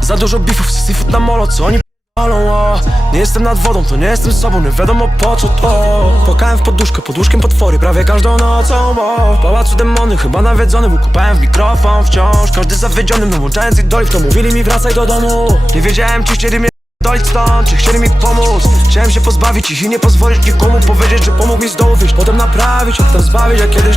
Za dużo bifów, seafood na molo, co oni p***olą, o. Nie jestem nad wodą, to nie jestem sobą, nie wiadomo po co to. Płakałem w poduszkę, pod łóżkiem potwory, prawie każdą nocą, bo W pałacu demony, chyba nawiedzonym, ukupałem w mikrofon wciąż. Każdy zawiedziony, namączając idoli, w to mówili mi wracaj do domu. Nie wiedziałem, czy chcieli mnie dolić stąd, czy chcieli mi pomóc. Chciałem się pozbawić ich i nie pozwolić nikomu powiedzieć, że pomógł mi z dołu wyjść Potem naprawić, a potem zbawić, a kiedyś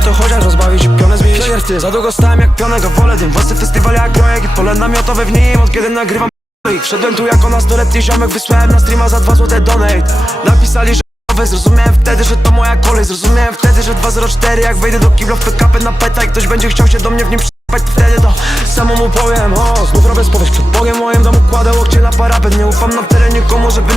to chociaż rozbawić. I pionę zmienić. Player w tym, za długo stałem jak pionego, wolę dym. Własny festiwal jak projekt i pole namiotowe w nim Od kiedy nagrywam i Wszedłem tu jako nastoletni ziomek, wysłałem na streama za 2 złote donate. Napisali, że zrozumiałem wtedy, że to moja kolej. Zrozumiałem wtedy, że 204 jak wejdę do kibla w PKP na peta I ktoś będzie chciał się do mnie w nim przyjechać, to wtedy to samemu powiem O, znów robię spowiedź przed Bogiem moim domu kładę łokcie na parapet. Nie ufam na tyle nikomu, żeby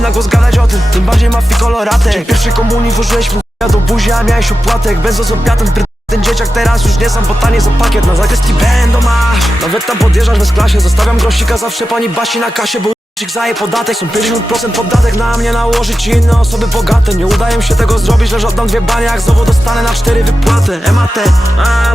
na głos gadać o tym. Tym bardziej mafii koloratek. Dzień pierwszej komunii włożyłeś mu do buzi, a miałeś opłatek. Benzo z obiatem ten dzieciak teraz już nie sam, bo tanie za pakiet Na zakrystii będą masz Nawet tam podjeżdżasz bez klasie Zostawiam grosika zawsze pani Basi na kasie, bo zaje podatek. Są 50% podatek na mnie nałożyć i inne osoby bogate. Nie udaje mi się tego zrobić, lecz oddam dwie banie Jak znowu dostanę na cztery wypłaty. MAT, a,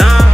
a,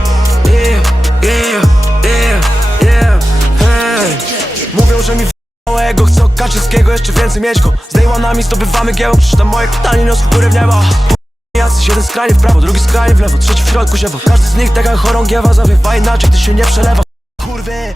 Kaczyńskiego jeszcze więcej mieć go Z dayłanami zdobywamy giełk Przecież tam moje pytanie niosą górę w niebo. Jacyś jeden skrajnie w prawo, drugi skrajnie w lewo Trzeci w środku siewo Każdy z nich taka chorągiewa zawiewa inaczej, gdy się nie przelewa. Kurwy,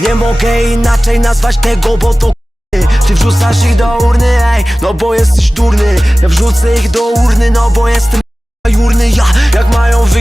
nie mogę inaczej nazwać tego, bo to. Ty wrzucasz ich do urny, ej, no bo jesteś durny. Ja wrzucę ich do urny, no bo jestem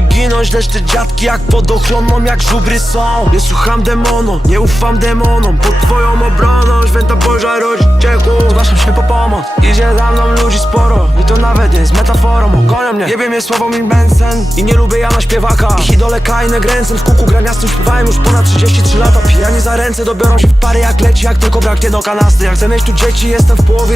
wyginąć, lecz te dziadki jak pod ochroną, jak żubry są. Nie słucham demono, nie ufam demonom. Pod twoją obroną, święta Boża rodzicieku Zgłaszam się po pomoc, idzie za mną ludzi sporo. I to nawet jest metaforą, ogonią mnie. Jebie mnie słową im Benson. I nie lubię Jana Śpiewaka. Ich idole Kajne Gręcen W kuku graniastym śpiewałem już ponad 33 lata. Pijani za ręce dobiorą się w pary jak leci Jak tylko braknie do kanasty Jak chcę mieć tu dzieci, jestem w połowie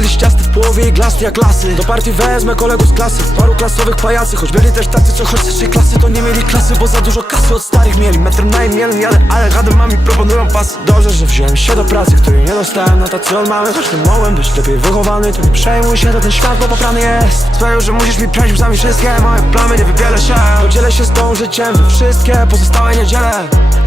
liściasty W połowie iglasty jak lasy. Do partii wezmę kolegów z klasy. Paru klasowych pajacy. Choć byli też tacy, co choć z tej klasy To nie mieli klasy, bo za dużo kasy od starych mieli. Metrem na im jeden jadę, ale radem mami proponują pasy Dobrze, że wziąłem się do pracy, której nie dostałem Na tacy od mamy, choć mogłem być. Lepiej wychowany To nie przejmuj się, to ten świat, bo poprany jest. Sprawił, że musisz mi prawić sami wszystkie Moje plamy, nie wybielę się. Podzielę się z tą życiem we wszystkie pozostałe niedziele.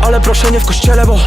Ale proszę nie w kościele, bo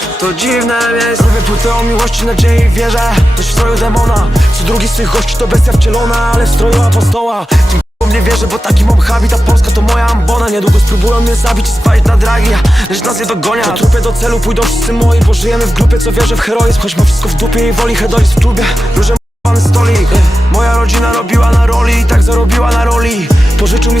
to dziwne miejsce. Robię płytę o miłości, nadziei i wierze Też w stroju demona. Co drugi z tych gości to bestia wcielona Ale w stroju apostoła. Tym nie wierzę, bo taki mam habit A Polska to moja ambona. Niedługo spróbują mnie zabić i spalić na dragi Lecz nas nie dogonią. Po trupie do celu pójdą wszyscy moi Bo żyjemy w grupie, co wierzy w heroizm. Choć ma wszystko w dupie i woli hedonizm w klubie. Róże Pan stolik Moja rodzina robiła na roli i tak zarobiła na roli. Pożyczył mi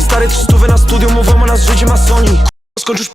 stary 300 na studium Mówią o nas Żydzi masoni. Skończysz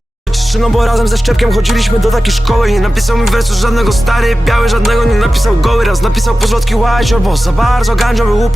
no bo razem ze Szczepkiem chodziliśmy do takiej szkoły. Nie napisał mi wersu żadnego stary Biały żadnego nie napisał goły. Raz napisał pozłotki white bo za bardzo gandzio był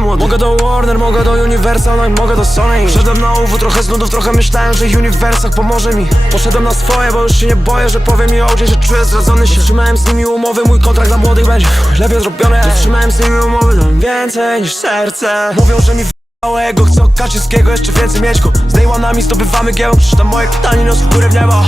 upalony młody. Mogę do Warner, mogę do Universal, no i mogę do Sony. Wszedłem na UW, trochę z nudów, trochę myślałem, że Universal pomoże mi. Poszedłem na swoje, bo już się nie boję, że powie mi OJ, że czuję zradzony się. Trzymałem z nimi umowy, mój kontrakt dla młodych będzie lepiej zrobiony. Trzymałem z nimi umowy, dałem więcej niż serce. Mówią, że mi Małego chcę od Kaczyńskiego jeszcze więcej mieć go Z dayłanami zdobywamy giełk Przecież tam moje pytanie niosą w górę w niebo.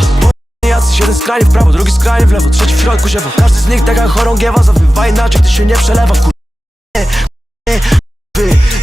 Jacyś jeden skrajnie w prawo, drugi skrajnie w lewo Trzeci w środku siewa. Każdy z nich taka chorągiewa Zawywa inaczej, gdy się nie przelewa Kur...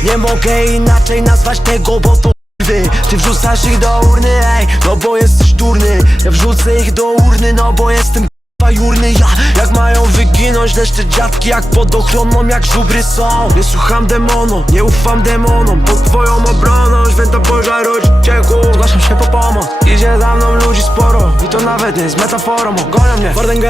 Nie, mogę inaczej nazwać tego, bo to wy Ty wrzucasz ich do urny, ej No bo jesteś durny. Ja wrzucę ich do urny, no bo jestem k***a jurny. Ja, jak mają wyginąć Lecz te dziadki jak pod ochroną Jak żubry są? Nie słucham demono, nie ufam demonom. Pod twoją obroną Święta Boża rodzicieku Zgłaszam się po pomoc. Idzie za mną ludzi sporo. I to nawet nie jest metaforą. Ogonią mnie. Wardęga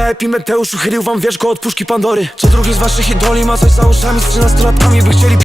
Epimeteusz uchylił wam wierzcho od puszki Pandory. Co drugi z waszych idoli ma coś za uszami Z trzynastolatkami by chcieli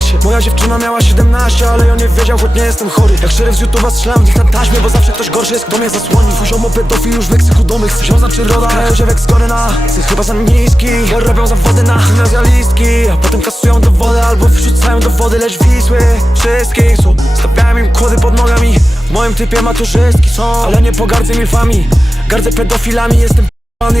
Moja dziewczyna miała 17, ale ja nie wiedział, choć nie jestem chory. Jak szeryf z YouTube'a strzelam w nich na taśmie Bo zawsze ktoś gorszy jest, kto mnie zasłoni. Poziom pedofil już w Meksyku domy chce Ziom za przyroda, ale ziewek z na Chcę chyba za niski, bo robią zawody na gimnazjalistki. A potem kasują do wody albo wrzucają do wody Lecz Wisły wszystkich są. Stawiałem im kłody pod nogami. Moim typie maturzystki są. Ale nie pogardzę milfami. Gardzę pedofilami, jestem p***any,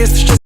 jesteście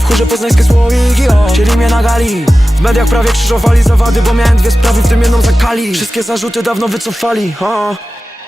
w chórze poznańskie słowiki, o. Chcieli mnie na gali. W mediach prawie krzyżowali zawady Bo miałem dwie sprawy, w tym jedną za kali. Wszystkie zarzuty dawno wycofali, o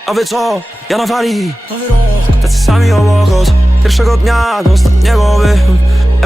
A wy co? Ja na wali Nowy rok, tacy sami obok od Pierwszego dnia do ostatniego wy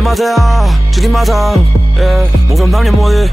MATA, czyli mata. Yeah. Mówią na mnie młody